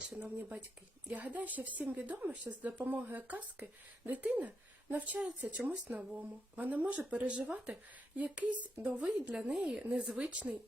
день, шановні батьки. Я гадаю, що всім відомо, що з допомогою казки дитина навчається чомусь новому. Вона може переживати якийсь новий для неї незвичний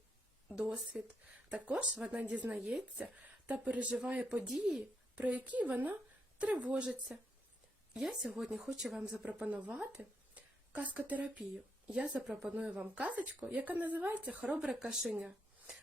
досвід. Також вона дізнається та переживає події, про які вона тривожиться. Я сьогодні хочу вам запропонувати казкотерапію. Я запропоную вам казочку, яка називається Хоробре кашеня.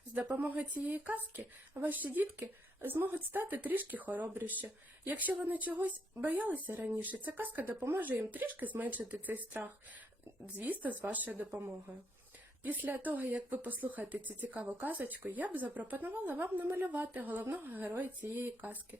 З допомогою цієї казки ваші дітки зможуть стати трішки хоробріше. Якщо вони чогось боялися раніше, ця казка допоможе їм трішки зменшити цей страх, звісно, з вашою допомогою. Після того, як ви послухаєте цю цікаву казочку, я б запропонувала вам намалювати головного героя цієї казки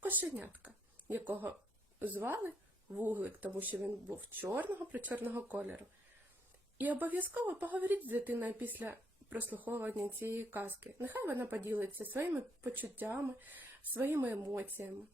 кошенятка, якого звали Вуглик, тому що він був чорного причорного кольору. І обов'язково поговоріть з дитиною після прослуховування цієї казки. Нехай вона поділиться своїми почуттями, своїми емоціями.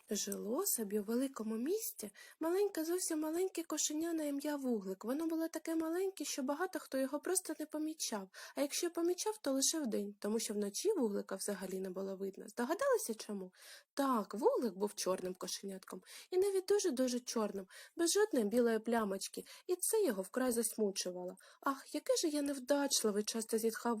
Жило собі у великому місті маленьке, зовсім маленьке кошеня на ім'я Вуглик. Воно було таке маленьке, що багато хто його просто не помічав. А якщо помічав, то лише вдень, тому що вночі вуглика взагалі не було видно. Здогадалися чому? Так, вуглик був чорним кошенятком, і навіть дуже-дуже чорним, без жодної білої плямочки, і це його вкрай засмучувало. Ах, яке ж я невдачливий, часто зітхав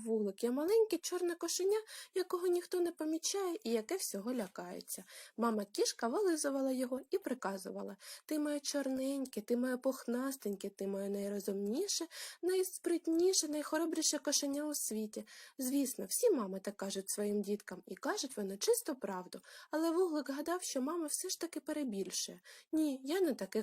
вуглик. Я маленьке чорне кошеня, якого ніхто не помічає і яке всього лякається. Мама кішка вилизувала його і приказувала Ти моє чорненьке, ти моє пухнастеньке, ти моє найрозумніше, найспритніше, найхоробріше кошеня у світі. Звісно, всі мами так кажуть своїм діткам, і кажуть вони чисту правду. Але вуглик гадав, що мама все ж таки перебільшує. Ні, я не таке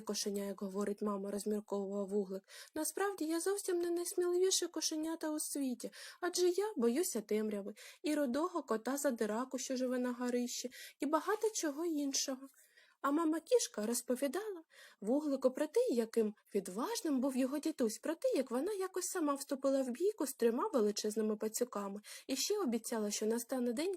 кошеня, як говорить мама, розмірковував вуглик. Насправді я зовсім не найсміливіше кошенята у світі, адже я боюся темряви, і рудого кота задираку, що живе на горищі, і багато чого іншого. show. А мама кішка розповідала вуглику про те, яким відважним був його дідусь, про те, як вона якось сама вступила в бійку з трьома величезними пацюками, і ще обіцяла, що настане день,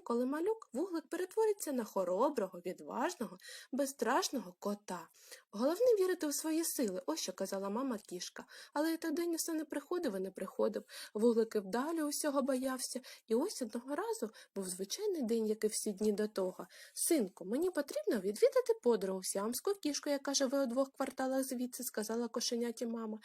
коли малюк вуглик перетвориться на хороброго, відважного, безстрашного кота. Головне вірити у свої сили, ось що казала мама кішка. Але і той день усе не приходив і не приходив. Вуглик і вдалі усього боявся, і ось одного разу був звичайний день, як і всі дні до того. Синку, мені потрібно відвідати подругу сіамську кішку, яка живе у двох кварталах звідси, сказала кошеняті мама.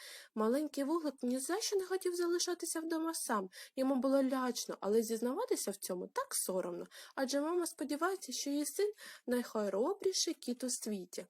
Маленький вуглик ні за що не хотів залишатися вдома сам. Йому було лячно, але зізнаватися в цьому так соромно, адже мама сподівається, що її син найхоробріший кіт у світі.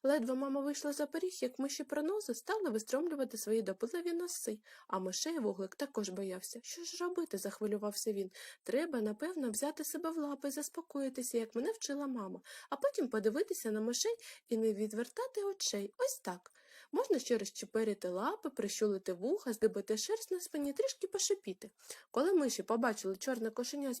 Ледве мама вийшла за поріг, як миші пронози стали вистромлювати свої допиливі носи, а мишей вуглик також боявся. Що ж робити? захвилювався він. Треба, напевно, взяти себе в лапи, заспокоїтися, як мене вчила мама, а потім подивитися на мишей і не відвертати очей. Ось так. Можна ще розчеперити лапи, прищулити вуха, здибити шерсть на спині, трішки пошипіти. Коли миші побачили чорне кошеня з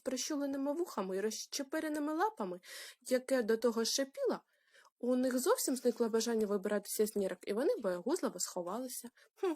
прищуленими вухами і розчепереними лапами, яке до того шипіло, у них зовсім зникло бажання вибиратися з нірок, і вони боягузливо сховалися. Хм,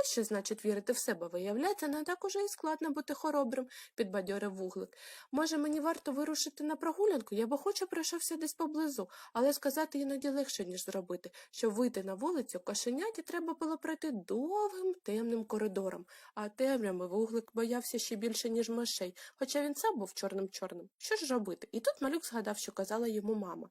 ось що значить вірити в себе. Виявляється, не так уже і складно бути хоробрим, підбадьорив вуглик. Може, мені варто вирушити на прогулянку? Я б охоче пройшовся десь поблизу, але сказати іноді легше, ніж зробити. Щоб вийти на вулицю, кошеняті треба було пройти довгим темним коридором, а темрями вуглик боявся ще більше, ніж мишей, хоча він сам був чорним-чорним. Що ж робити? І тут малюк згадав, що казала йому мама.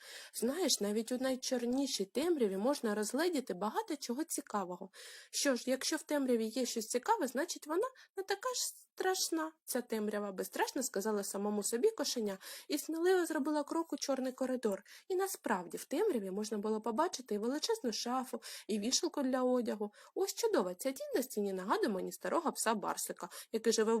Знаєш, навіть у найчорнішій темряві можна розгледіти багато чого цікавого. Що ж, якщо в темряві є щось цікаве, значить вона не така ж страшна. Ця темрява безстрашно сказала самому собі кошеня і сміливо зробила крок у чорний коридор. І насправді в темряві можна було побачити і величезну шафу, і вішалку для одягу. Ось чудова ця тінь на стіні нагадує мені старого пса Барсика, який живе в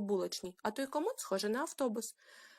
булочній, а той комод схожий на автобус.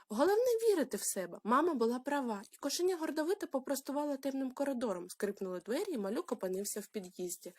Головне вірити в себе. Мама була права, і кошеня гордовито попростувала темним коридором, скрипнули двері, і малюк опинився в під'їзді.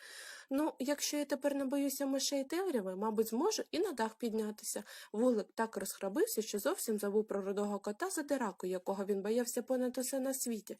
Ну, якщо я тепер не боюся мишей темряви, мабуть, зможу і на дах піднятися. Вулик так розхрабився, що зовсім забув про рудого кота задираку, якого він боявся понад усе на світі.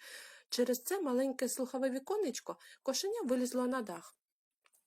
Через це маленьке слухове віконечко кошеня вилізло на дах.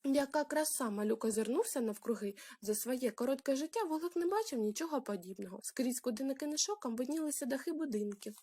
Яка краса малюк озирнувся навкруги. За своє коротке життя Вулик не бачив нічого подібного. Скрізь, куди не кинеш оком, виднілися дахи будинків.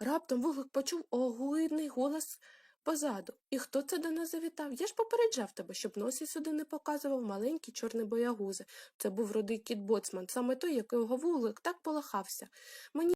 Раптом Вулик почув огидний голос позаду. І хто це до нас завітав? Я ж попереджав тебе, щоб носі сюди не показував маленькі чорні боягузи. Це був рудий кіт боцман, саме той, якого Вулик так полахався. Мені